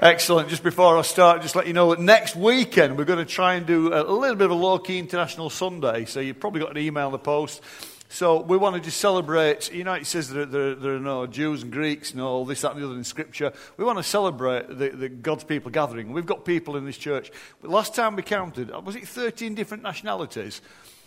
Excellent. Just before I start, just let you know that next weekend we're going to try and do a little bit of a low key international Sunday. So you've probably got an email in the post. So we want to just celebrate. You know, it says there, there, there are no Jews and Greeks, no all this, that, and the other in Scripture. We want to celebrate the, the God's people gathering. We've got people in this church. Last time we counted, was it 13 different nationalities?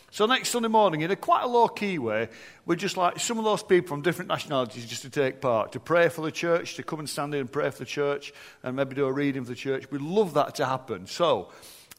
So next Sunday morning, in a quite a low key way, we'd just like some of those people from different nationalities just to take part, to pray for the church, to come and stand in and pray for the church, and maybe do a reading for the church. We'd love that to happen. So,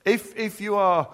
if, if you are,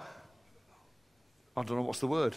I don't know what's the word,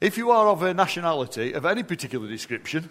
if you are of a nationality of any particular description,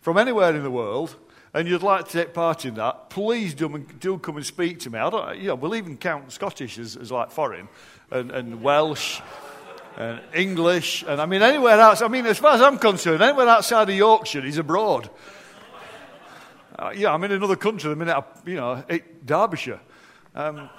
from anywhere in the world, and you'd like to take part in that, please do, do come and speak to me. I don't, you know, we'll even count Scottish as, as like foreign, and, and Welsh and English, and I mean, anywhere else. I mean, as far as I'm concerned, anywhere outside of Yorkshire, he's abroad. Uh, yeah, I'm in another country the minute I, you know, it, Derbyshire. Um,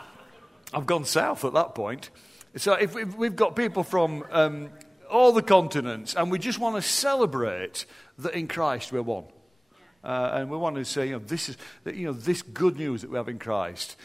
I've gone south at that point. So if we've got people from um, all the continents, and we just want to celebrate that in Christ we're one. Uh, and we want to say, you know, this is, you know, this good news that we have in Christ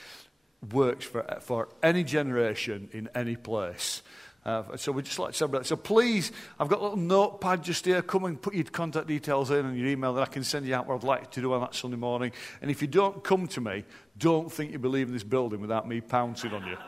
works for, for any generation in any place. Uh, so we'd just like to celebrate. So please, I've got a little notepad just here. Come and put your contact details in and your email that I can send you out what I'd like to do on that Sunday morning. And if you don't come to me, don't think you believe in this building without me pouncing on you.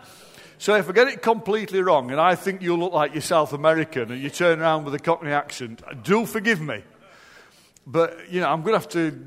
So if I get it completely wrong and I think you look like you're South American and you turn around with a Cockney accent, do forgive me. But, you know, I'm going to have to.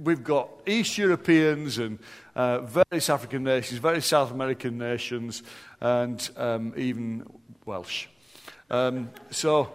We've got East Europeans and uh, various African nations, various South American nations, and um, even Welsh. Um, so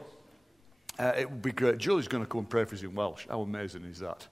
uh, it would be great. Julie's going to come and pray for us in Welsh. How amazing is that?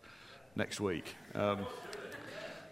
Next week. Um,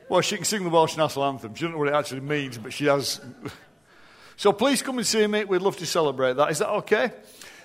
well, she can sing the Welsh national anthem. She doesn't know what it actually means, but she has. so please come and see me. We'd love to celebrate that. Is that okay?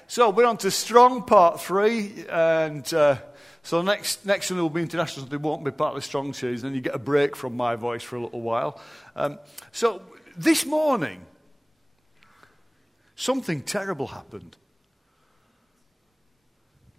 So we're on to Strong Part 3. And uh, so next, next Sunday will be International. They won't be part of the Strong series. And you get a break from my voice for a little while. Um, so this morning, Something terrible happened.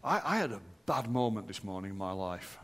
I, I had a bad moment this morning in my life.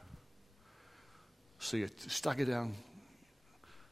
So you stagger down,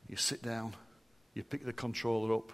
you sit down, you pick the controller up,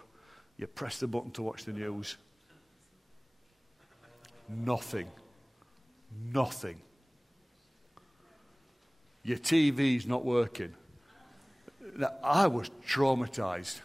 you press the button to watch the news. Nothing. Nothing. Your TV's not working. I was traumatized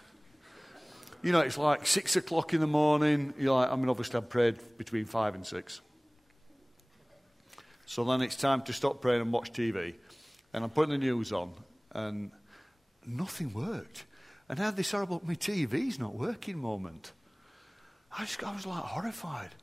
you know, it's like six o'clock in the morning. You're like, I mean, obviously, I've prayed between five and six. So then it's time to stop praying and watch TV. And I'm putting the news on, and nothing worked. And I had this horrible, my TV's not working moment. I, just, I was like horrified.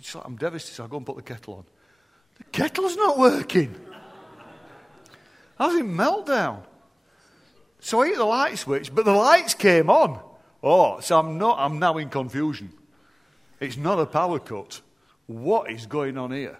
Just like, I'm devastated. So I go and put the kettle on. The kettle's not working. I was in meltdown. So I hit the light switch, but the lights came on. Oh, so I'm, not, I'm now in confusion. It's not a power cut. What is going on here?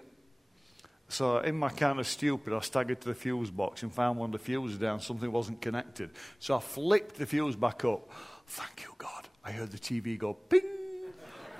So, in my kind of stupid, I staggered to the fuse box and found one of the fuses down. Something wasn't connected. So, I flipped the fuse back up. Thank you, God. I heard the TV go ping.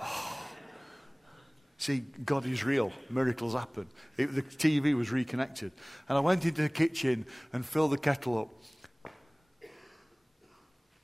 Oh. See, God is real. Miracles happen. It, the TV was reconnected. And I went into the kitchen and filled the kettle up.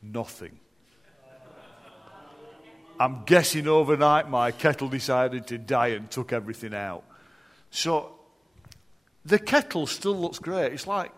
Nothing. I'm guessing overnight my kettle decided to die and took everything out. So the kettle still looks great. It's like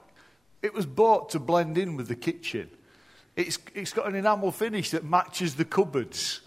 it was bought to blend in with the kitchen. It's, it's got an enamel finish that matches the cupboards.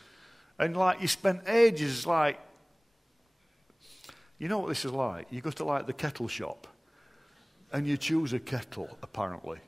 And like you spent ages like, you know what this is like? You go to like the kettle shop and you choose a kettle, apparently.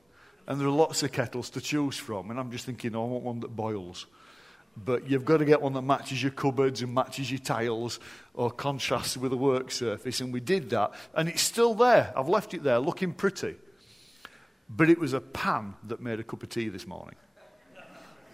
And there are lots of kettles to choose from. And I'm just thinking, oh, I want one that boils. But you've got to get one that matches your cupboards and matches your tiles or contrasts with the work surface. And we did that. And it's still there. I've left it there looking pretty. But it was a pan that made a cup of tea this morning.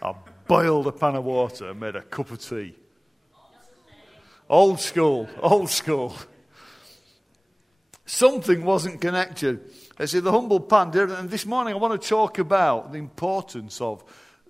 I boiled a pan of water and made a cup of tea. Old school, old school. Something wasn't connected. I see the humble pan. And this morning I want to talk about the importance of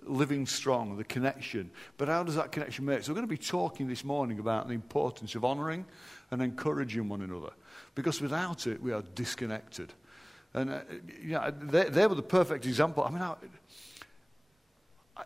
living strong, the connection. But how does that connection make? So, we're going to be talking this morning about the importance of honouring and encouraging one another. Because without it, we are disconnected. And uh, you know, they, they were the perfect example. I mean, I,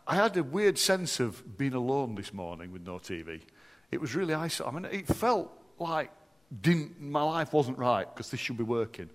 I had a weird sense of being alone this morning with no TV. It was really isolating. I mean, it felt like didn't, my life wasn't right because this should be working.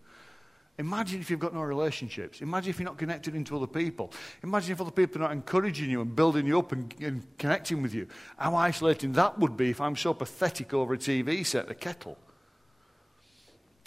Imagine if you've got no relationships. Imagine if you're not connected into other people. Imagine if other people are not encouraging you and building you up and, and connecting with you. How isolating that would be if I'm so pathetic over a TV set, a kettle.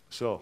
So,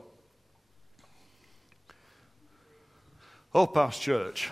oh, Hope House Church,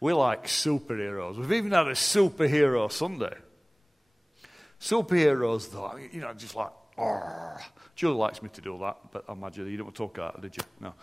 we're like superheroes. We've even had a superhero Sunday. Superheroes, though, you know, just like, oh. Julie likes me to do that, but I imagine you don't want to talk about it, did you? No.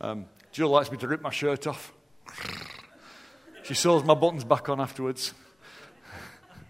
Um, Julie likes me to rip my shirt off. She sews my buttons back on afterwards.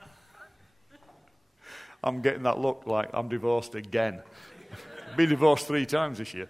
I'm getting that look like I'm divorced again. Been divorced three times this year.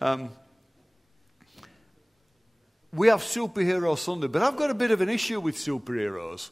Um, we have Superhero Sunday, but I've got a bit of an issue with superheroes.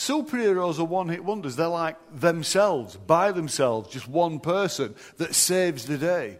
Superheroes are one hit wonders. They're like themselves, by themselves, just one person that saves the day.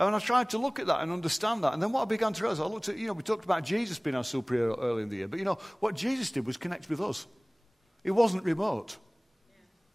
And I tried to look at that and understand that. And then what I began to realize, I looked at, you know, we talked about Jesus being our superhero early in the year. But, you know, what Jesus did was connect with us. He wasn't remote,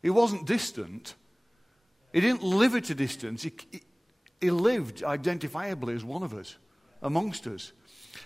he wasn't distant. He didn't live at a distance. He, he, he lived identifiably as one of us, amongst us.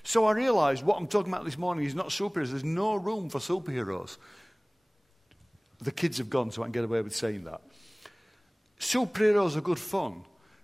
So I realized what I'm talking about this morning is not superheroes. There's no room for superheroes. The kids have gone, so I can get away with saying that. Superheroes are good fun,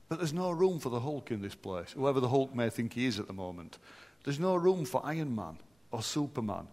but there's no room for the Hulk in this place, whoever the Hulk may think he is at the moment. There's no room for Iron Man or Superman.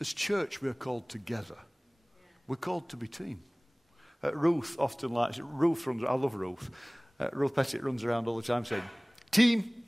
As church, we are called together. We're called to be team. Uh, Ruth often likes, Ruth runs, I love Ruth. Uh, Ruth Pettit runs around all the time saying, Team,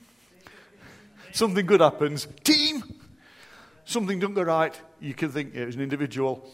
Something good happens, team. Something doesn't go right, you can think it was an individual.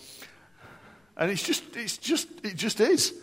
And it's just, it's just, it just is.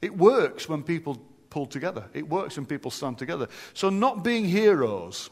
It works when people pull together. It works when people stand together. So, not being heroes,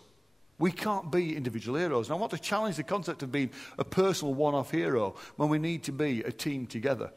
we can't be individual heroes. And I want to challenge the concept of being a personal one off hero when we need to be a team together.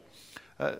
Uh,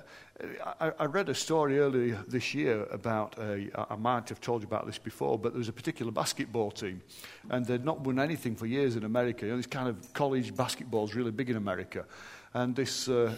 I, read a story earlier this year about, a, I might have told you about this before, but there was a particular basketball team, and they'd not won anything for years in America. You know, this kind of college basketball is really big in America. And this uh,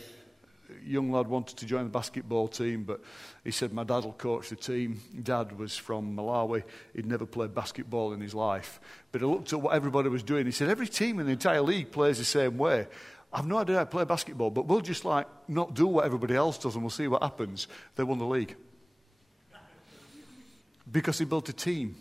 young lad wanted to join the basketball team, but he said, My dad will coach the team. Dad was from Malawi. He'd never played basketball in his life. But he looked at what everybody was doing. He said, Every team in the entire league plays the same way. I've no idea how to play basketball, but we'll just like not do what everybody else does and we'll see what happens. They won the league. Because he built a team,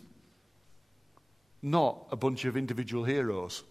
not a bunch of individual heroes.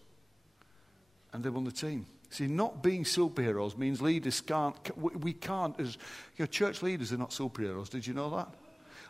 And they won the team. See, not being superheroes means leaders can't, we can't, as you know, church leaders are not superheroes. Did you know that?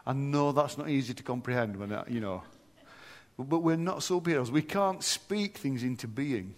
I know that's not easy to comprehend when, uh, you know. But we're not superheroes. We can't speak things into being.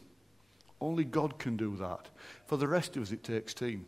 Only God can do that. For the rest of us, it takes team.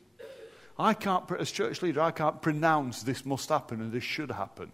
I can't, as church leader, I can't pronounce this must happen and this should happen.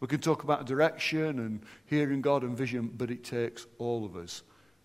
We can talk about direction and hearing God and vision, but it takes all of us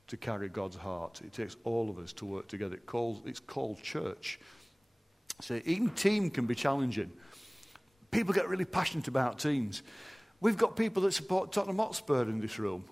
to carry God's heart. It takes all of us to work together. It calls, it's called church. So even team can be challenging. People get really passionate about teams. We've got people that support Tottenham Hotspur in this room.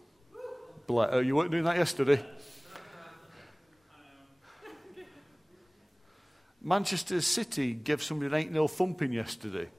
Oh, you weren't doing that yesterday. Manchester City gave somebody an 8 0 thumping yesterday.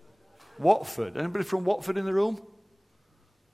Watford. Anybody from Watford in the room?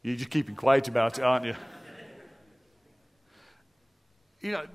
You're just keeping quiet about it, aren't you? You know,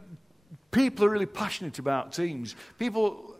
people are really passionate about teams. People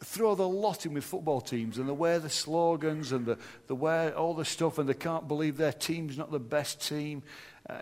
throw the lot in with football teams and they wear the slogans and the, they wear all the stuff and they can't believe their team's not the best team. Uh,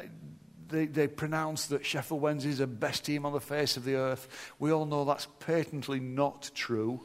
they, they pronounce that Sheffield Wednesday is the best team on the face of the earth. We all know that's patently not true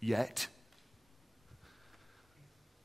yet.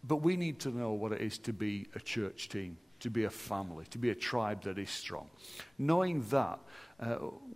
But we need to know what it is to be a church team, to be a family, to be a tribe that is strong. Knowing that, uh,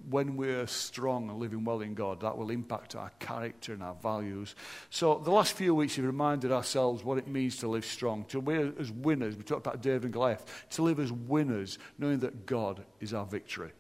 when we're strong and living well in God, that will impact our character and our values. So, the last few weeks, we've reminded ourselves what it means to live strong, to live as winners. We talked about David and Goliath, to live as winners, knowing that God is our victory.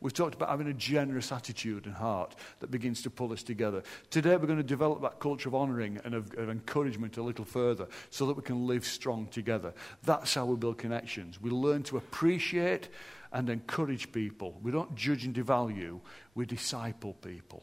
We've talked about having a generous attitude and heart that begins to pull us together. Today, we're going to develop that culture of honouring and of, of, encouragement a little further so that we can live strong together. That's how we build connections. We learn to appreciate and encourage people. We don't judge and devalue, we disciple people.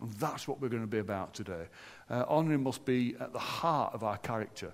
And that's what we're going to be about today. Uh, honouring must be at the heart of our character.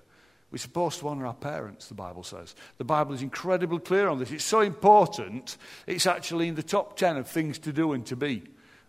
We're supposed to honour our parents, the Bible says. The Bible is incredibly clear on this. It's so important, it's actually in the top 10 of things to do and to be.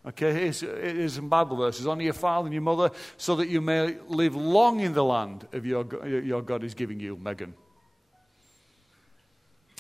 Okay, here's, here's some Bible verses. Honour your father and your mother so that you may live long in the land of your, your God is giving you, Megan.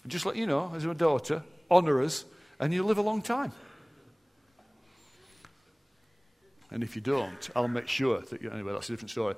Just let you know, as a daughter, honour us and you'll live a long time. And if you don't, I'll make sure that you, anyway, that's a different story.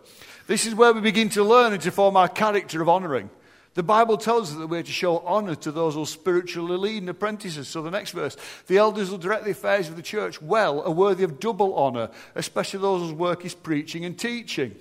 This is where we begin to learn and to form our character of honouring. The Bible tells us that we're to show honour to those who spiritually lead and apprentices. So the next verse, the elders who direct the affairs of the church well are worthy of double honour, especially those whose work is preaching and teaching.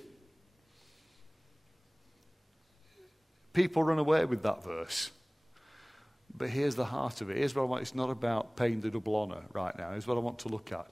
People run away with that verse. But here's the heart of it. Here's what I want. It's not about paying the double honour right now. Here's what I want to look at.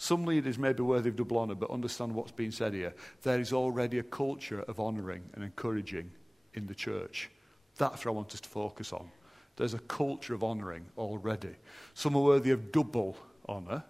Some leaders may be worthy of double honour, but understand what's being said here. There is already a culture of honouring and encouraging in the church. That's what I want us to focus on. There's a culture of honouring already. Some are worthy of double honour,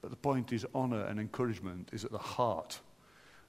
but the point is, honour and encouragement is at the heart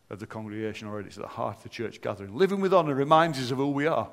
of the congregation already. It's at the heart of the church gathering. Living with honour reminds us of who we are,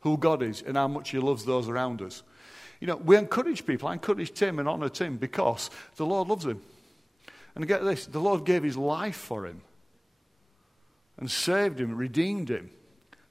who God is, and how much He loves those around us. You know, we encourage people. I encourage Tim and honour Tim because the Lord loves him. And get this the Lord gave his life for him and saved him, redeemed him.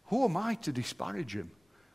Who am I to disparage him?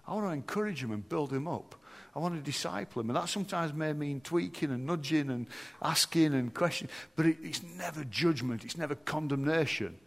I want to encourage him and build him up. I want to disciple him. And that sometimes may mean tweaking and nudging and asking and questioning. But it, it's never judgment, it's never condemnation.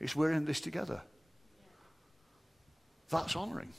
It's we're in this together. That's honouring.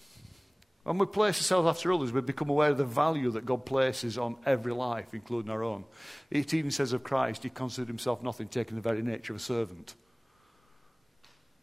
When we place ourselves after others, we become aware of the value that God places on every life, including our own. It even says of Christ, he considered himself nothing, taking the very nature of a servant.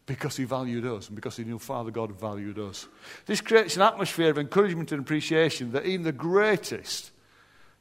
Because he valued us and because he knew Father God valued us. This creates an atmosphere of encouragement and appreciation that even the greatest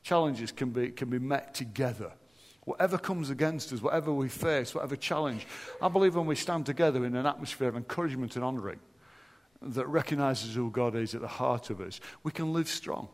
challenges can be, can be met together. Whatever comes against us, whatever we face, whatever challenge, I believe when we stand together in an atmosphere of encouragement and honouring, that recognizes who God is at the heart of us, we can live strong.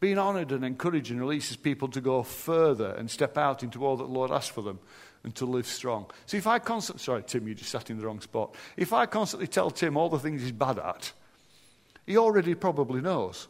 Being honored and encouraging releases people to go further and step out into all that the Lord asks for them and to live strong. See, if I constantly, sorry, Tim, you just sat in the wrong spot. If I constantly tell Tim all the things he's bad at, he already probably knows.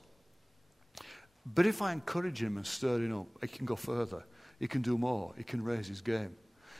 But if I encourage him and stir him up, he can go further. He can do more. He can raise his game.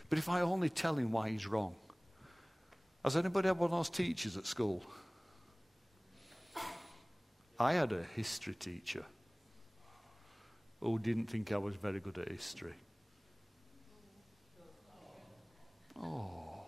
But if I only tell him why he's wrong, has anybody had one of those teachers at school? I had a history teacher who didn't think I was very good at history. Oh.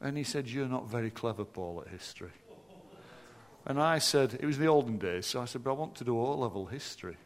And he said, You're not very clever, Paul, at history. And I said, It was the olden days, so I said, But I want to do O level history.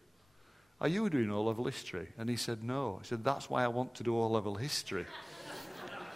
Are you doing O level history? And he said, No. I said, That's why I want to do O level history.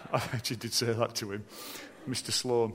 I actually did say that to him, Mr. Sloan.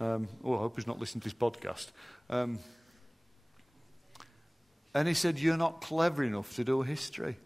Um, oh, I hope he's not listening to this podcast. Um, and he said, You're not clever enough to do history.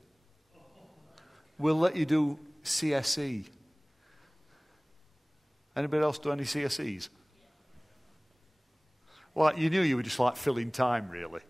We'll let you do CSE. Anybody else do any CSEs? Well, you knew you were just like filling time, really.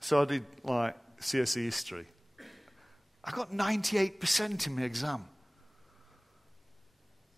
So I did like CSE history. I got 98% in my exam.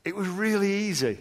It was really easy.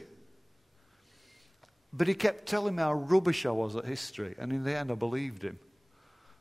But he kept telling me how rubbish I was at history, and in the end, I believed him.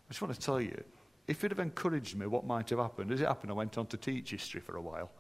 I just want to tell you if he'd have encouraged me, what might have happened? As it happened, I went on to teach history for a while.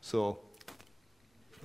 So,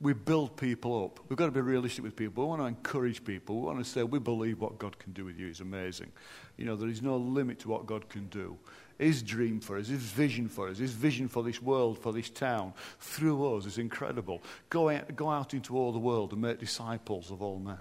we build people up. We've got to be realistic with people. We want to encourage people. We want to say, we believe what God can do with you is amazing. You know, there is no limit to what God can do his dream for us, his vision for us, his vision for this world, for this town, through us is incredible. Go out, go out into all the world and make disciples of all men.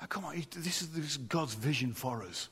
Now, come on, this is, this is God's vision for us.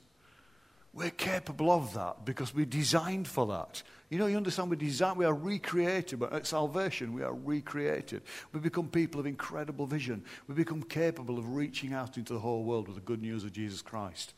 We're capable of that because we're designed for that. You know, you understand we're designed, we are recreated, but at salvation, we are recreated. We become people of incredible vision. We become capable of reaching out into the whole world with the good news of Jesus Christ.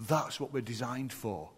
That's what we're designed for.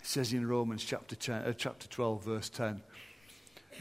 It says in Romans chapter, 10, uh, chapter 12, verse 10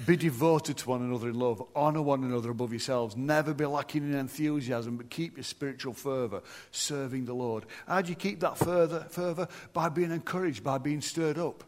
Be devoted to one another in love, honor one another above yourselves, never be lacking in enthusiasm, but keep your spiritual fervor, serving the Lord. How do you keep that further, fervor? By being encouraged, by being stirred up.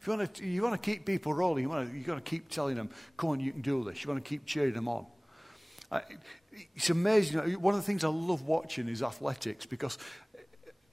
If you want to, you want to keep people rolling, you want to, you've got to keep telling them, come on, you can do this. You want to keep cheering them on. It's amazing. One of the things I love watching is athletics because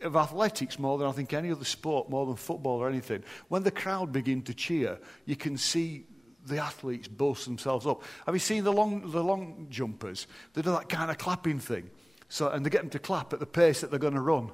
of athletics more than I think any other sport, more than football or anything. When the crowd begin to cheer, you can see the athletes boast themselves up. Have you seen the long, the long jumpers? They do that kind of clapping thing. So, and they get them to clap at the pace that they're going to run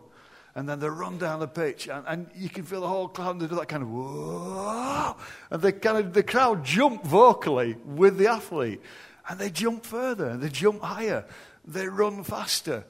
and then they run down the pitch, and, and you can feel the whole crowd, and they do that kind of whoa, and they kind of, the crowd jump vocally with the athlete, and they jump further, and they jump higher, they run faster.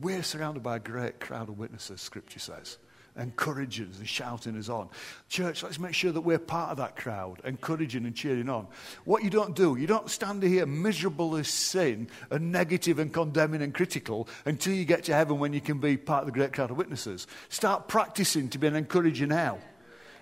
We're surrounded by a great crowd of witnesses, Scripture says encouraging and shouting us on. Church, let's make sure that we're part of that crowd, encouraging and cheering on. What you don't do, you don't stand here miserable as sin and negative and condemning and critical until you get to heaven when you can be part of the great crowd of witnesses. Start practicing to be an encourager now.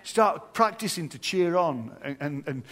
Start practicing to cheer on and, and, and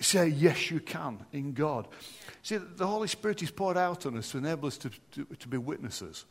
say, yes, you can in God. See, the Holy Spirit is poured out on us to enable us to, to, to be witnesses.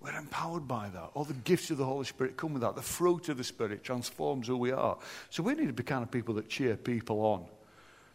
We're empowered by that. All the gifts of the Holy Spirit come with that. The fruit of the Spirit transforms who we are. So we need to be kind of people that cheer people on,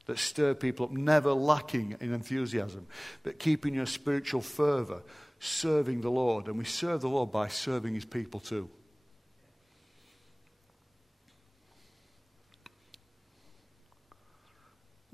that stir people up, never lacking in enthusiasm, but keeping your spiritual fervor, serving the Lord. And we serve the Lord by serving his people too.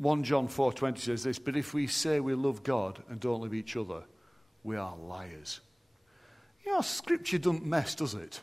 One John four twenty says this, but if we say we love God and don't love each other, we are liars. You know, scripture doesn't mess, does it?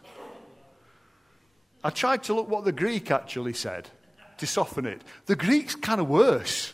I tried to look what the Greek actually said to soften it. The Greek's kind of worse.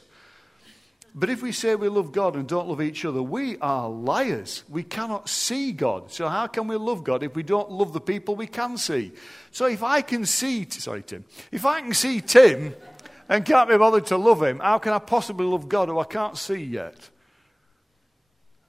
But if we say we love God and don't love each other, we are liars. We cannot see God. So, how can we love God if we don't love the people we can see? So, if I can see, sorry, Tim, if I can see Tim and can't be bothered to love him, how can I possibly love God who I can't see yet?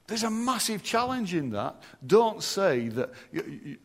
There's a massive challenge in that. Don't say that. You, you,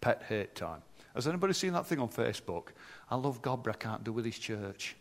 pet hate time. Has anybody seen that thing on Facebook? I love God, but I can't do with his church.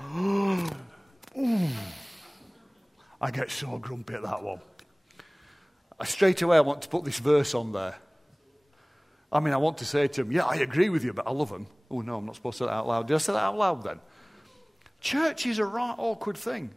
I get so grumpy at that one. I, straight away, I want to put this verse on there. I mean, I want to say to him, Yeah, I agree with you, but I love him. Oh, no, I'm not supposed to say that out loud. Did I say that out loud then? Church is a right awkward thing.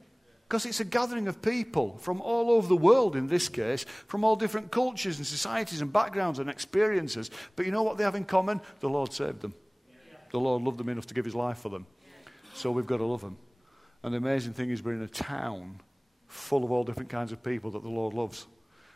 Because it's a gathering of people from all over the world, in this case, from all different cultures and societies and backgrounds and experiences. But you know what they have in common? The Lord saved them. The Lord loved them enough to give his life for them. So we've got to love them. And the amazing thing is, we're in a town full of all different kinds of people that the Lord loves,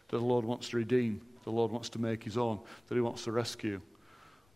that the Lord wants to redeem, the Lord wants to make his own, that he wants to rescue,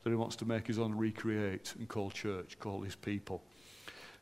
that he wants to make his own recreate and call church, call his people.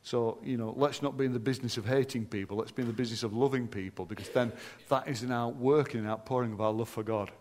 So, you know, let's not be in the business of hating people. Let's be in the business of loving people because then that is an outworking, an outpouring of our love for God.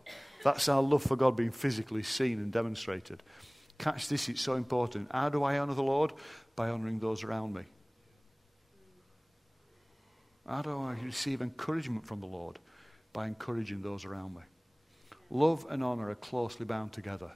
That's our love for God being physically seen and demonstrated. Catch this, it's so important. How do I honour the Lord? By honouring those around me. How do I receive encouragement from the Lord? By encouraging those around me. Love and honour are closely bound together.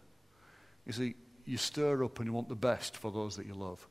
You see, you stir up and you want the best for those that you love.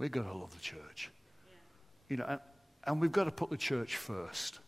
We've got to love the church. You know, and, and we've got to put the church first.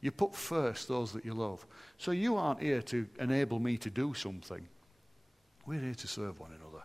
You put first those that you love. So you aren't here to enable me to do something. We're here to serve one another.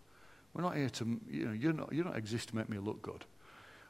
We're not here to, you know, you're not, you don't exist to make me look good.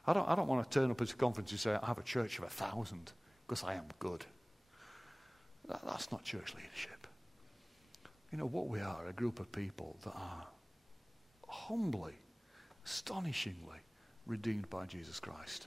I don't, I don't want to turn up at a conference and say, I have a church of a thousand because I am good. That, that's not church leadership. You know, what we are, a group of people that are humbly, astonishingly redeemed by Jesus Christ.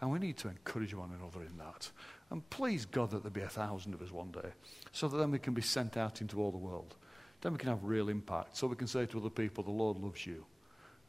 And we need to encourage one another in that. And please God that there be a thousand of us one day, so that then we can be sent out into all the world. Then we can have real impact. So we can say to other people, the Lord loves you,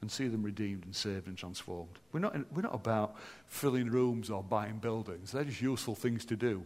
and see them redeemed and saved and transformed. We're not, we're not about filling rooms or buying buildings. They're just useful things to do.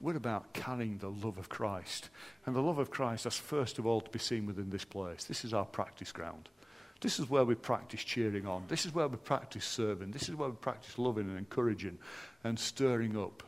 We're about carrying the love of Christ. And the love of Christ has first of all to be seen within this place. This is our practice ground. This is where we practice cheering on. This is where we practice serving. This is where we practice loving and encouraging and stirring up.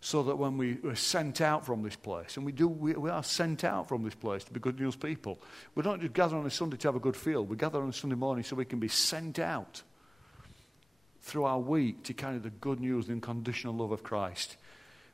So that when we are sent out from this place, and we, do, we, we are sent out from this place to be good news people, we don't just gather on a Sunday to have a good feel. We gather on a Sunday morning so we can be sent out through our week to carry the good news, the unconditional love of Christ.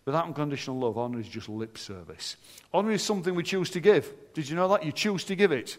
Without unconditional love, honour is just lip service. Honour is something we choose to give. Did you know that? You choose to give it.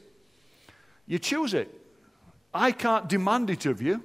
You choose it. I can't demand it of you.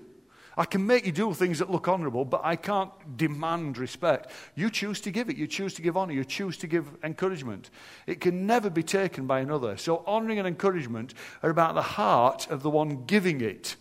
I can make you do things that look honourable, but I can't demand respect. You choose to give it. You choose to give honour. You choose to give encouragement. It can never be taken by another. So, honouring and encouragement are about the heart of the one giving it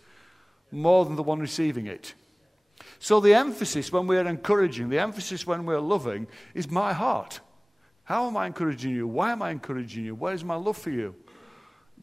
more than the one receiving it. So, the emphasis when we're encouraging, the emphasis when we're loving, is my heart. How am I encouraging you? Why am I encouraging you? Where is my love for you?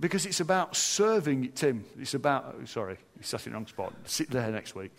Because it's about serving Tim. It's about, sorry, you sat in the wrong spot. Sit there next week.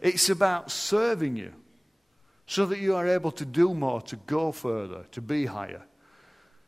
It's about serving you so that you are able to do more, to go further, to be higher.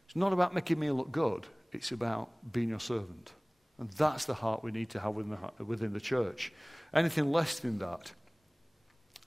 It's not about making me look good, it's about being your servant. And that's the heart we need to have within the, within the church. Anything less than that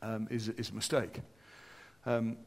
um, is, is a mistake. Um,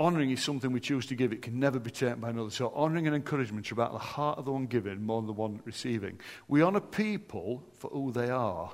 honouring is something we choose to give. It can never be taken by another. So honouring and encouragement are about the heart of the one giving more than the one receiving. We honour people for who they are.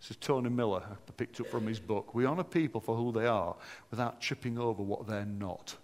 This is Tony Miller, I picked up from his book. We honour people for who they are without tripping over what they're not.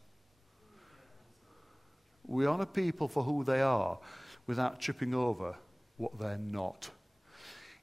We honour people for who they are without tripping over what they're not.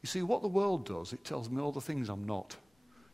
You see, what the world does, it tells me all the things I'm not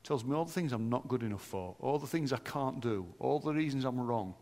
tells me all the things I'm not good enough for, all the things I can't do, all the reasons I'm wrong.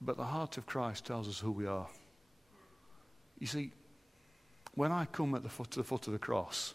But the heart of Christ tells us who we are. You see, when I come at the foot, to the foot of the cross,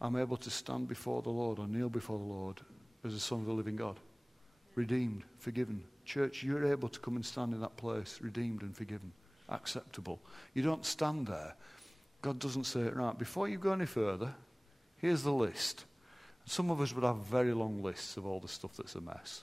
I'm able to stand before the Lord or kneel before the Lord as a son of the living God, redeemed, forgiven. Church, you're able to come and stand in that place, redeemed and forgiven, acceptable. You don't stand there. God doesn't say it right. Before you go any further, here's the list. Some of us would have very long lists of all the stuff that's a mess.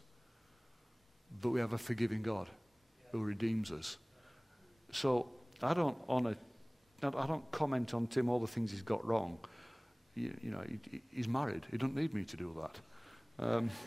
But we have a forgiving God who redeems us. So I don't honor, I don't comment on Tim all the things he's got wrong. You, you know, he, he's married. He doesn't need me to do that. Um,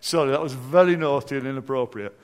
sorry, that was very naughty and inappropriate.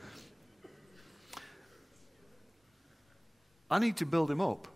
I need to build him up.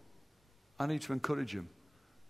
I need to encourage him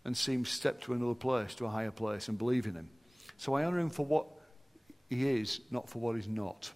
and see him step to another place, to a higher place, and believe in him. So I honor him for what he is, not for what he's not.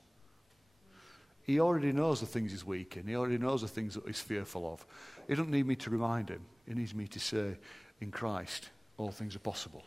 He already knows the things he's weak in. He already knows the things that he's fearful of. He doesn't need me to remind him. He needs me to say, in Christ, all things are possible.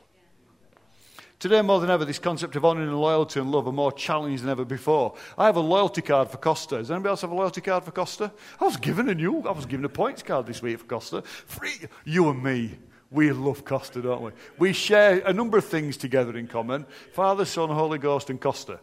Today, more than ever, this concept of honour and loyalty and love are more challenged than ever before. I have a loyalty card for Costa. Does anybody else have a loyalty card for Costa? I was given a new, I was given a points card this week for Costa. Free. You and me, we love Costa, don't we? We share a number of things together in common Father, Son, Holy Ghost, and Costa.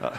Uh,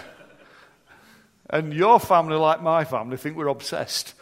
and your family, like my family, think we're obsessed.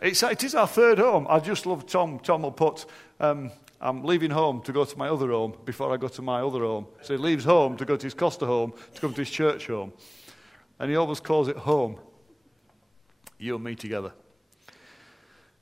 It's, it is our third home. I just love Tom. Tom will put um, I'm leaving home to go to my other home before I go to my other home. So he leaves home to go to his Costa home to come to his church home. And he always calls it home. You and me together.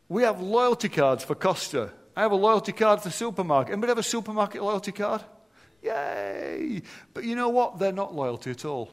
We have loyalty cards for Costa. I have a loyalty card for supermarket. Anybody have a supermarket loyalty card? Yay! But you know what? They're not loyalty at all.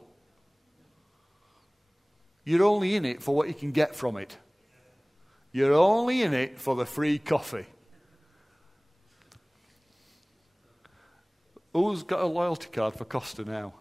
You're only in it for what you can get from it. You're only in it for the free coffee. Who's got a loyalty card for Costa now?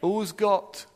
Who's got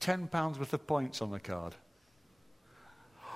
£10 worth of points on the card?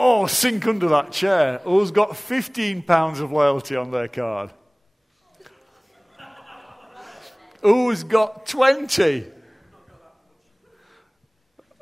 Oh, sink under that chair. Who's got £15 of loyalty on their card? Who's got 20?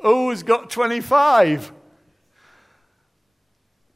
Who's got 25?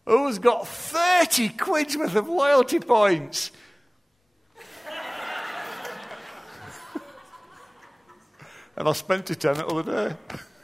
Who's got 30 quid's worth of loyalty points? And I spent a tenner the other day.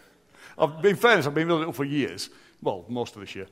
I've been fairness, I've been building it up for years. Well, most of this year.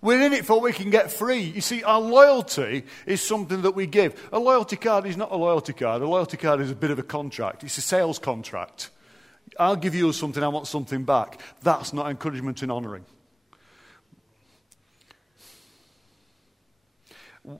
We're in it for we can get free. You see, our loyalty is something that we give. A loyalty card is not a loyalty card. A loyalty card is a bit of a contract. It's a sales contract. I'll give you something, I want something back. That's not encouragement and honouring.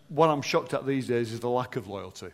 What I'm shocked at these days is the lack of loyalty.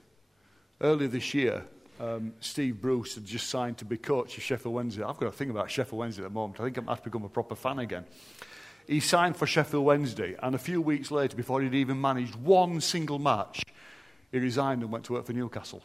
Earlier this year, um, Steve Bruce had just signed to be coach of Sheffield Wednesday. I've got a thing about Sheffield Wednesday at the moment. I think I might have become a proper fan again. He signed for Sheffield Wednesday, and a few weeks later, before he'd even managed one single match, he resigned and went to work for Newcastle.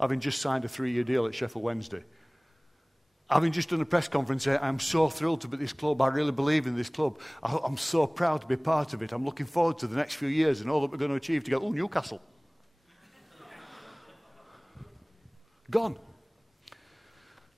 Having just signed a three year deal at Sheffield Wednesday. Having just done a press conference saying, I'm so thrilled to be at this club. I really believe in this club. I'm so proud to be part of it. I'm looking forward to the next few years and all that we're going to achieve together. oh, Newcastle. Gone.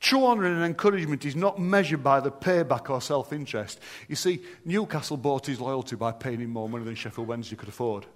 True honour and encouragement is not measured by the payback or self interest. You see, Newcastle bought his loyalty by paying him more money than Sheffield Wednesday could afford.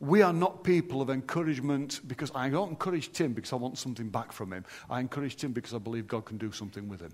We are not people of encouragement because I don't encourage Tim because I want something back from him. I encourage Tim because I believe God can do something with him.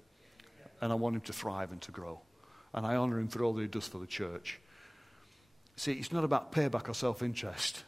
And I want him to thrive and to grow. And I honour him for all that he does for the church. See, it's not about payback or self interest.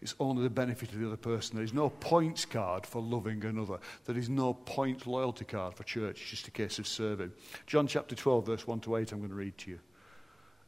It's only the benefit of the other person. There is no points card for loving another. There is no point loyalty card for church. It's just a case of serving. John chapter 12, verse 1 to 8, I'm going to read to you.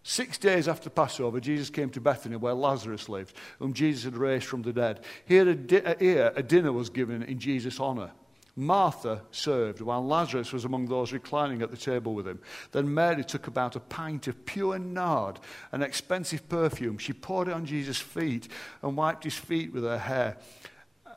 Six days after Passover, Jesus came to Bethany where Lazarus lived, whom Jesus had raised from the dead. Here a, di- here a dinner was given in Jesus' honor. Martha served, while Lazarus was among those reclining at the table with him. Then Mary took about a pint of pure nard, an expensive perfume. She poured it on Jesus' feet and wiped his feet with her hair.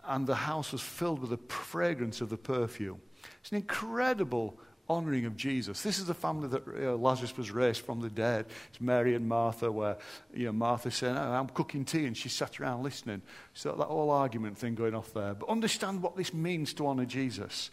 And the house was filled with the fragrance of the perfume. It's an incredible honouring of Jesus. This is the family that know, Lazarus was raised from the dead. It's Mary and Martha, where you know, Martha's saying, oh, I'm cooking tea, and she sat around listening. So that whole argument thing going off there. But understand what this means to honour Jesus.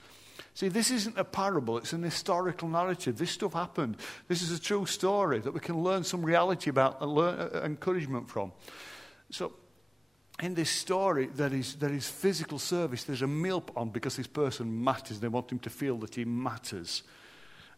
See, this isn't a parable, it's an historical narrative. This stuff happened. This is a true story that we can learn some reality about and learn uh, encouragement from. So, in this story, there is, there is physical service. There's a meal on because this person matters. They want him to feel that he matters.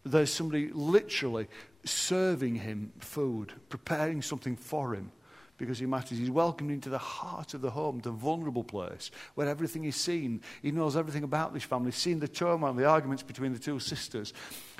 There's somebody literally serving him food, preparing something for him because he matters. He's welcomed into the heart of the home, the vulnerable place where everything is seen. He knows everything about this family, He's seen the turmoil, the arguments between the two sisters.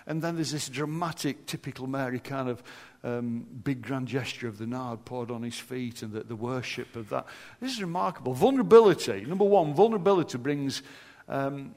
And then there's this dramatic, typical Mary kind of um, big grand gesture of the nard poured on his feet and the, the worship of that. This is remarkable. Vulnerability. Number one, vulnerability brings um,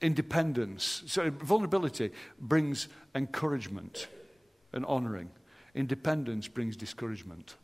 independence. Sorry, vulnerability brings encouragement and honouring. Independence brings discouragement.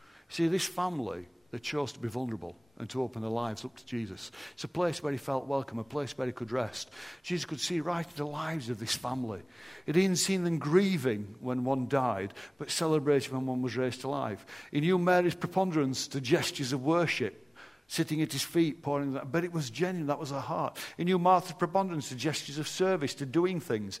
See, this family, they chose to be vulnerable and to open their lives up to Jesus. It's a place where he felt welcome, a place where he could rest. Jesus could see right into the lives of this family. He didn't see them grieving when one died, but celebrating when one was raised to life. He knew Mary's preponderance to gestures of worship sitting at his feet, pouring that. But it was genuine, that was her heart. He knew Martha's preponderance to gestures of service, to doing things.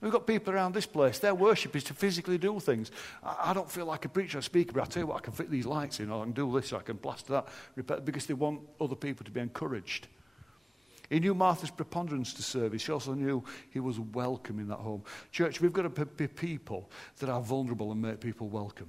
We've got people around this place, their worship is to physically do things. I, I don't feel like a preacher or speaker, but I tell you what, I can fit these lights in, or I can do this, or I can blast that, because they want other people to be encouraged. He knew Martha's preponderance to service. He also knew he was welcome in that home. Church, we've got to be people that are vulnerable and make people welcome.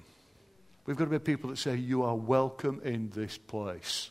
We've got to be people that say, You are welcome in this place.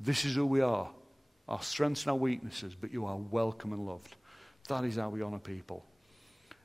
This is who we are our strengths and our weaknesses, but you are welcome and loved. That is how we honour people.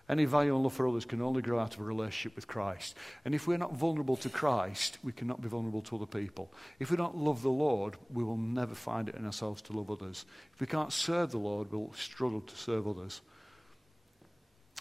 Any value and love for others can only grow out of a relationship with Christ. And if we're not vulnerable to Christ, we cannot be vulnerable to other people. If we don't love the Lord, we will never find it in ourselves to love others. If we can't serve the Lord, we'll struggle to serve others.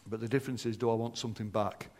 But the difference is do I want something back,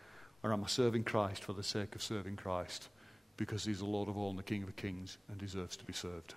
or am I serving Christ for the sake of serving Christ? Because he's the Lord of all and the King of kings and deserves to be served.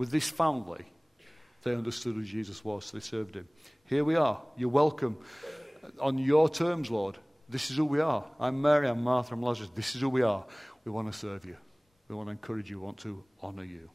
With this family, they understood who Jesus was, so they served him. Here we are. You're welcome on your terms, Lord. This is who we are. I'm Mary, I'm Martha, I'm Lazarus. This is who we are. We want to serve you. We want to encourage you. We want to honour you.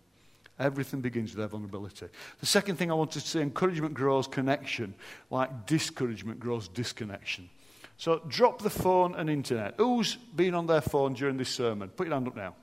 Everything begins with their vulnerability. The second thing I want to say encouragement grows connection, like discouragement grows disconnection. So drop the phone and internet. Who's been on their phone during this sermon? Put your hand up now.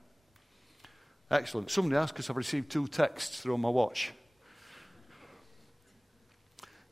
Excellent. Somebody asked because I've received two texts through my watch.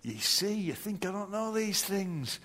You see, you think I don't know these things.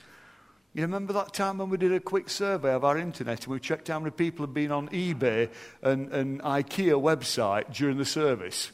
You remember that time when we did a quick survey of our internet and we checked how many people had been on eBay and, and IKEA website during the service?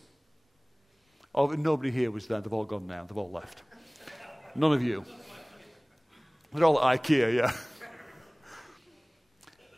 Oh, nobody here was there. They've all gone now. They've all left. None of you. They're all at IKEA, yeah.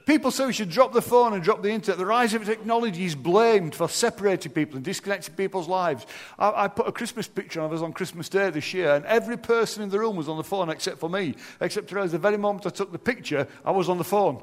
People say we should drop the phone and drop the internet. The rise of technology is blamed for separating people and disconnecting people's lives. I, I, put a Christmas picture of us on Christmas Day this year, and every person in the room was on the phone except for me. Except to realize the very moment I took the picture, I was on the phone.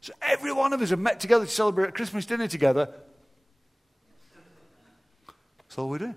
So every one of us have met together to celebrate Christmas dinner together. That's all we do.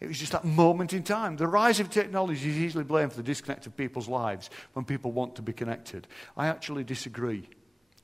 It was just that moment in time. The rise of technology is easily blamed for the disconnect of people's lives when people want to be connected. I actually disagree.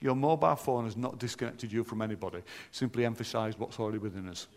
Your mobile phone has not disconnected you from anybody, simply emphasized what's already within us.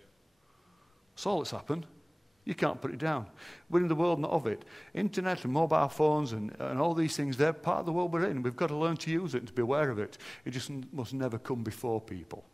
That's all that's happened. You can't put it down. We're in the world not of it. Internet and mobile phones and, and all these things, they're part of the world we're in. We've got to learn to use it and to be aware of it. It just must never come before people.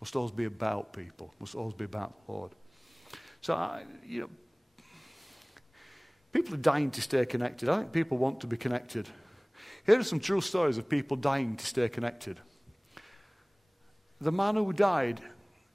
Must always be about people. Must always be about the Lord. So, I, you know, people are dying to stay connected. I think people want to be connected. Here are some true stories of people dying to stay connected. The man who died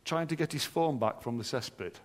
trying to get his phone back from the cesspit,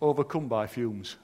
overcome by fumes.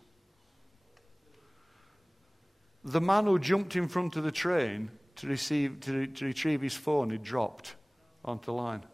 The man who jumped in front of the train to, receive, to, to retrieve his phone, he dropped onto the line.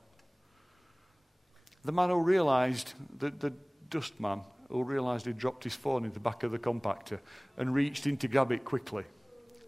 The man who realized that the dust man who realised he'd dropped his phone in the back of the compactor and reached in to grab it quickly.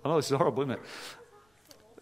I know this is horrible, isn't it?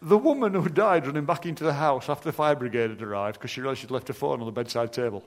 The woman who died running back into the house after the fire brigade had arrived because she realised she'd left her phone on the bedside table.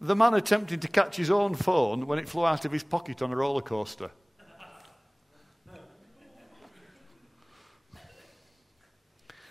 The man attempting to catch his own phone when it flew out of his pocket on a roller coaster.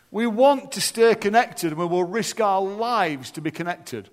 We want to stay connected and we will risk our lives to be connected.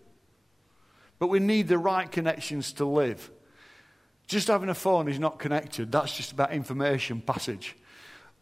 But we need the right connections to live. Just having a phone is not connected. That's just about information passage.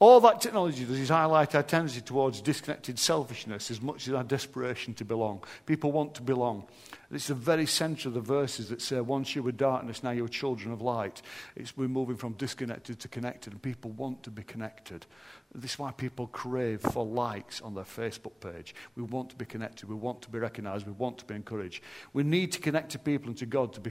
All that technology does is highlight our tendency towards disconnected selfishness as much as our desperation to belong. People want to belong. It's the very centre of the verses that say, once you were darkness, now you're children of light. It's, we're moving from disconnected to connected, and people want to be connected. This is why people crave for likes on their Facebook page. We want to be connected. We want to be recognized. We want to be encouraged. We need to connect to people and to God to be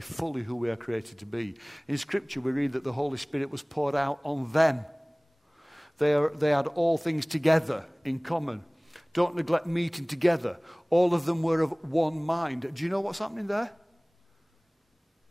fully who we are created to be. In Scripture, we read that the Holy Spirit was poured out on them. They, are, they had all things together in common. Don't neglect meeting together. All of them were of one mind. Do you know what's happening there?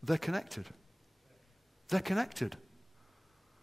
They're connected. They're connected.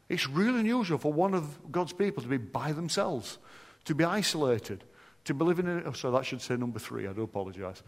It's really unusual for one of God's people to be by themselves, to be isolated, to be living in. Oh, sorry, that should say number three. I do apologize.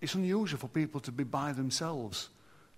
It's unusual for people to be by themselves.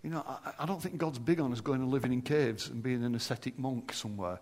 You know, I, I, don't think God's big on us going and living in caves and being an ascetic monk somewhere.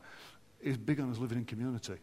He's big on us living in community,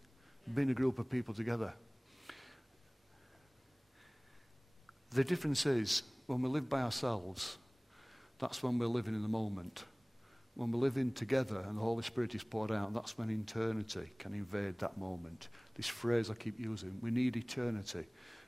being a group of people together. The difference is when we live by ourselves, that's when we're living in the moment when we're living together and the Holy Spirit is poured out, that's when eternity can invade that moment. This phrase I keep using we need eternity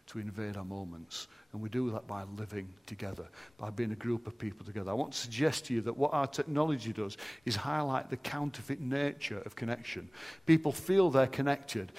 to invade our moments. And we do that by living together, by being a group of people together. I want to suggest to you that what our technology does is highlight the counterfeit nature of connection. People feel they're connected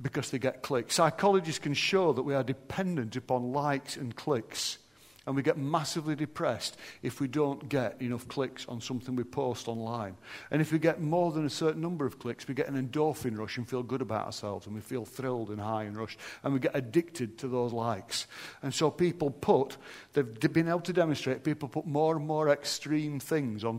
because they get clicks. Psychologists can show that we are dependent upon likes and clicks and we get massively depressed if we don't get enough clicks on something we post online. And if we get more than a certain number of clicks, we get an endorphin rush and feel good about ourselves and we feel thrilled and high and rushed. And we get addicted to those likes. And so people put, they've been able to demonstrate, people put more and more extreme things on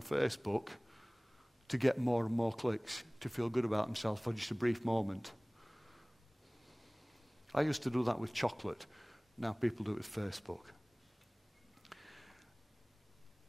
Facebook to get more and more clicks, to feel good about themselves for just a brief moment. I used to do that with chocolate. Now people do it with Facebook.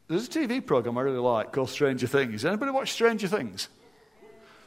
There's a TV program I really like called Stranger Things. Anybody watch Stranger Things?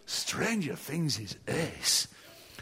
Stranger Things is ace.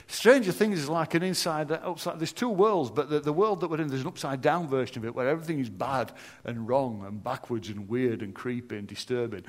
Stranger Things is like an inside, uh, upside. There's two worlds, but the, the world that we're in, there's an upside down version of it where everything is bad and wrong and backwards and weird and creepy and disturbing.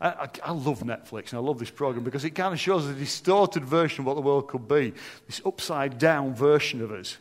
I, I, I love Netflix and I love this program because it kind of shows a distorted version of what the world could be. This upside down version of us.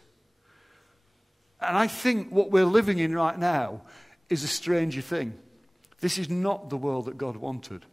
And I think what we're living in right now is a stranger thing. This is not the world that God wanted,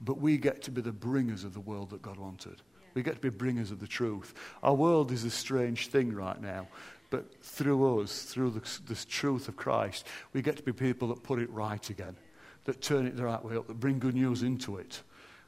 but we get to be the bringers of the world that God wanted. We get to be bringers of the truth. Our world is a strange thing right now, but through us, through the, this truth of Christ, we get to be people that put it right again, that turn it the right way up, that bring good news into it.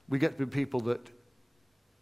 We get to be people that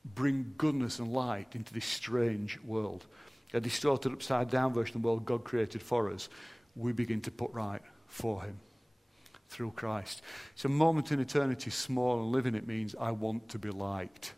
bring goodness and light into this strange world. A distorted, upside down version of the world God created for us, we begin to put right for Him through Christ. It's a moment in eternity, small, and living it means I want to be liked.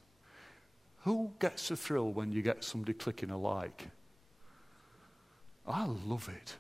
Who gets a thrill when you get somebody clicking a like? I love it.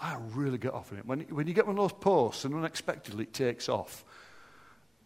I really get off on it. When, when you get one of those posts and unexpectedly it takes off,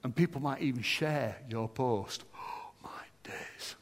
and people might even share your post. Oh, my days.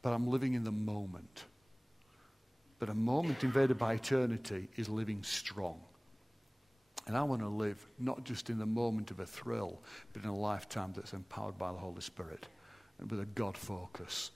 But I'm living in the moment. But a moment invaded by eternity is living strong. And I want to live not just in the moment of a thrill, but in a lifetime that's empowered by the Holy Spirit and with a God focus.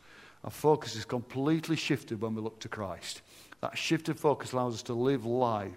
Our focus is completely shifted when we look to Christ. That shifted focus allows us to live life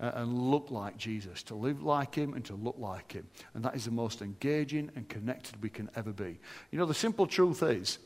uh, and look like Jesus, to live like Him and to look like Him. And that is the most engaging and connected we can ever be. You know, the simple truth is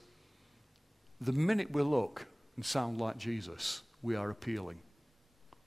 the minute we look and sound like Jesus, we are appealing.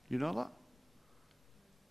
You know that?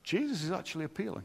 Jesus is actually appealing.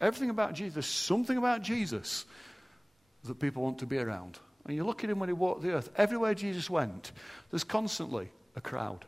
Everything about Jesus, something about Jesus that people want to be around. And you look at him when he walked the earth, everywhere Jesus went, there's constantly a crowd.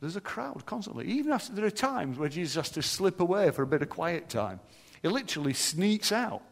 There's a crowd constantly. Even after there are times where Jesus has to slip away for a bit of quiet time. He literally sneaks out.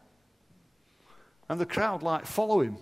And the crowd like follow him.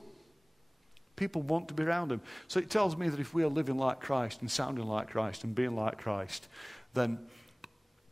People want to be around him. So it tells me that if we are living like Christ and sounding like Christ and being like Christ, then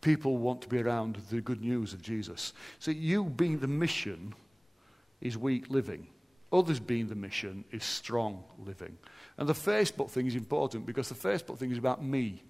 people want to be around the good news of Jesus. So you being the mission is weak living. Others being the mission is strong living. And the Facebook thing is important because the Facebook thing is about me.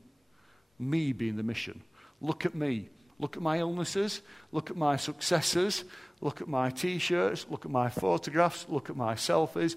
Me being the mission. Look at me. Look at my illnesses. Look at my successes. Look at my t shirts. Look at my photographs. Look at my selfies.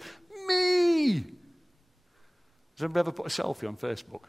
Has anybody ever put a selfie on Facebook?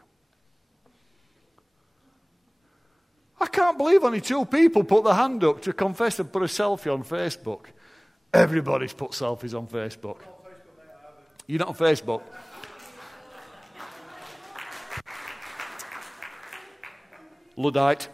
I can't believe only two people put their hand up to confess and put a selfie on Facebook. Everybody's put selfies on Facebook. You're not on Facebook? Luddite.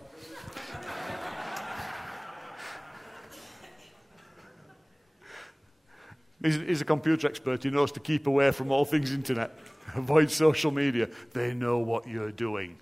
He's, he's, a computer expert. He knows to keep away from all things internet. Avoid social media. They know what you're doing.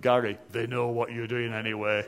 Gary, they know what you're doing anyway.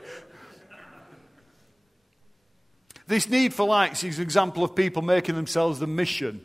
This need for likes is an example of people making themselves the mission.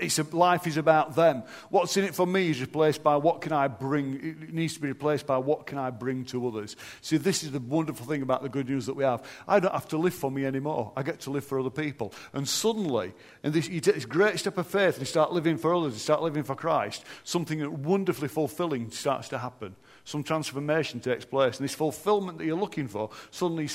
It's a, life is about them. What's in it for me is replaced by what can I bring. It needs to be replaced by what can I bring to others. See, this is the wonderful thing about the good news that we have. I don't have to live for me anymore. I get to live for other people. And suddenly, in this, you take this great step of faith and you start living for others, you start living for Christ, something wonderfully fulfilling starts to happen some transformation takes place. And this fulfillment that you're looking for suddenly is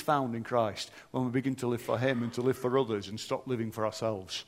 found in Christ when we begin to live for Him and to live for others and stop living for ourselves.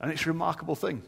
And it's a remarkable thing.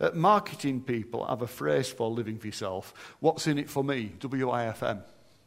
Uh, marketing people have a phrase for living for yourself. What's in it for me? WIFM.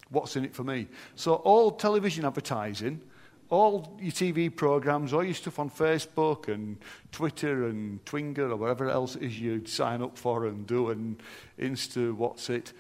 What's in it for me? So, all television advertising, all your TV programs, all your stuff on Facebook and Twitter and Twinger or whatever else it is you sign up for and do and Insta, what's it,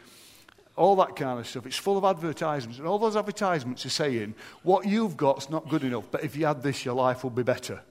all that kind of stuff. It's full of advertisements. And all those advertisements are saying, what you've got's not good enough, but if you had this, your life will be better.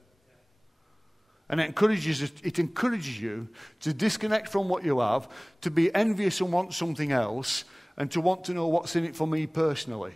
And it encourages, it encourages you to disconnect from what you have, to be envious and want something else, and to want to know what's in it for me personally.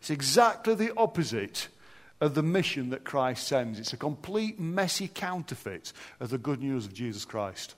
It's exactly the opposite of the mission that Christ sends. It's a complete messy counterfeit of the good news of Jesus Christ.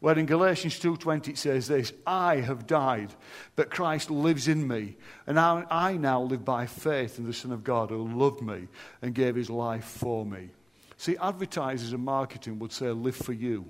Where in Galatians 2:20 it says this, I have died, but Christ lives in me, and I, I now live by faith in the Son of God who loved me and gave his life for me. See, advertisers and marketing would say, live for you.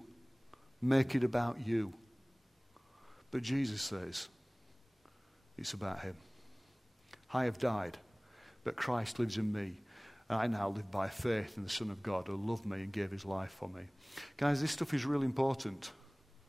Make it about you. But Jesus says, it's about him. I have died, but Christ lives in me. And I now live by faith in the Son of God who loved me and gave his life for me. Guys, this stuff is really important.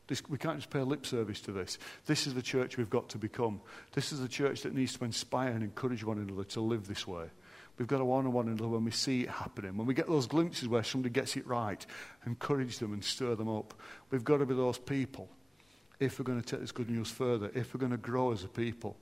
This, we can't just pay lip service to this. This is the church we've got to become. This is the church that needs to inspire and encourage one another to live this way. We've got to honor one another when we see it happening. When we get those glimpses where somebody gets it right, encourage them and stir them up. We've got to be those people if we're going to take this good news further, if we're going to grow as a people.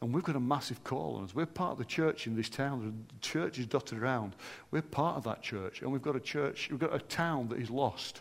And we've got a massive call on us. We're part of the church in this town. The church is dotted around. We're part of that church. And we've got a church, we've got a town that is lost,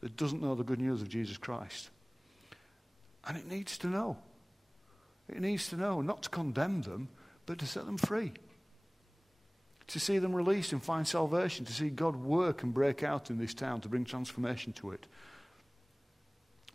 that doesn't know the good news of Jesus Christ. And it needs to know. It needs to know, not to condemn them, but to set them free. To see them released and find salvation, to see God work and break out in this town to bring transformation to it.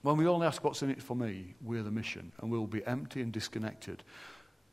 When we only ask what's in it for me, we're the mission, and we'll be empty and disconnected.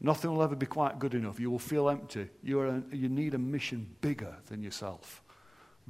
Nothing will ever be quite good enough. You will feel empty. You, a, you need a mission bigger than yourself,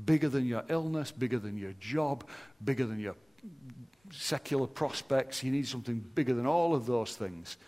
bigger than your illness, bigger than your job, bigger than your secular prospects. You need something bigger than all of those things,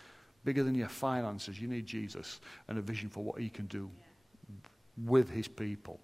bigger than your finances. You need Jesus and a vision for what he can do with his people.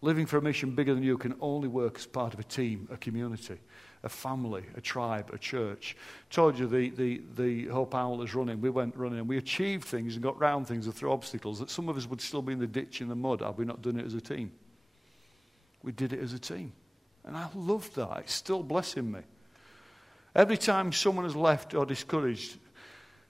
Living for a mission bigger than you can only work as part of a team, a community a family, a tribe, a church. Told you the, the, the Hope is running. We went running and we achieved things and got round things and through obstacles that some of us would still be in the ditch in the mud had we not done it as a team. We did it as a team. And I love that. It's still blessing me. Every time someone has left or discouraged,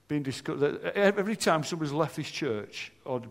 being discouraged, every time somebody's left this church or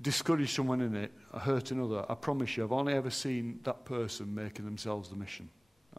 discouraged someone in it hurt another, I promise you, I've only ever seen that person making themselves the mission.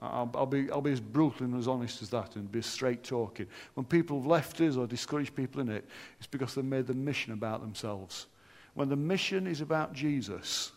I'll, I'll, be, I'll be as brutal and as honest as that and be straight talking. When people have left us or discouraged people in it, it's because they've made the mission about themselves. When the mission is about Jesus,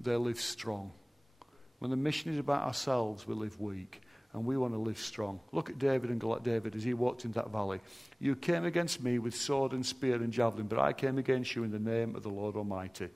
they live strong. When the mission is about ourselves, we live weak. And we want to live strong. Look at David and go Goliath. David as he walked into that valley. You came against me with sword and spear and javelin, but I came against you in the name of the Lord Almighty,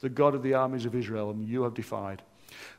the God of the armies of Israel, and you have defied.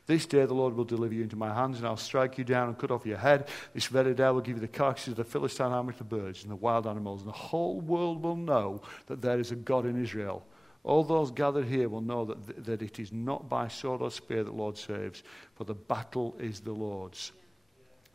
This day the Lord will deliver you into my hands, and I'll strike you down and cut off your head. This very day I will give you the carcasses of the Philistine army, the birds, and the wild animals, and the whole world will know that there is a God in Israel. All those gathered here will know that, that it is not by sword or spear that the Lord saves, for the battle is the Lord's.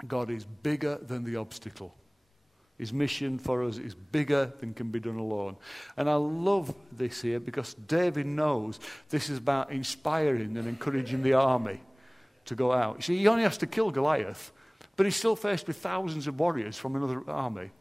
God is bigger than the obstacle. His mission for us is bigger than can be done alone. And I love this here because David knows this is about inspiring and encouraging the army to go out. You see, he only has to kill Goliath, but he's still faced with thousands of warriors from another army.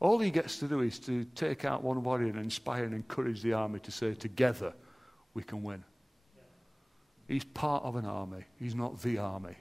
All he gets to do is to take out one warrior and inspire and encourage the army to say, Together we can win. He's part of an army, he's not the army.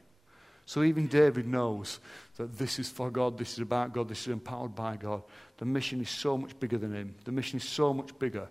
So even David knows that this is for God, this is about God, this is empowered by God. The mission is so much bigger than him. The mission is so much bigger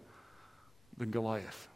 than Goliath.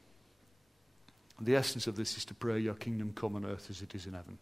The essence of this is to pray, Your kingdom come on earth as it is in heaven.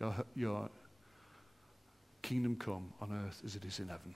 Your, your kingdom come on earth as it is in heaven.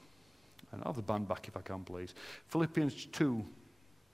And I'll have the band back if I can, please. Philippians 2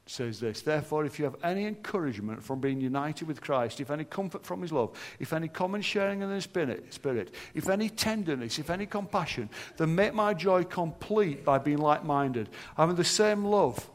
says this Therefore, if you have any encouragement from being united with Christ, if any comfort from his love, if any common sharing in the Spirit, if any tenderness, if any compassion, then make my joy complete by being like minded, having the same love,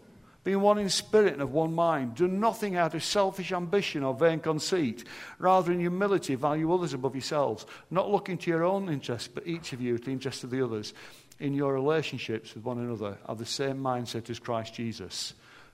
being one in spirit and of one mind. Do nothing out of selfish ambition or vain conceit. Rather, in humility, value others above yourselves, not looking to your own interests, but each of you to the interest of the others. In your relationships with one another, have the same mindset as Christ Jesus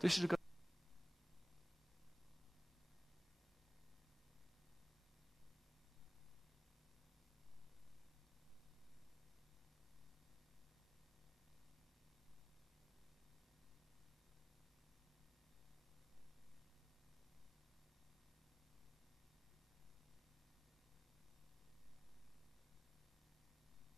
this is a good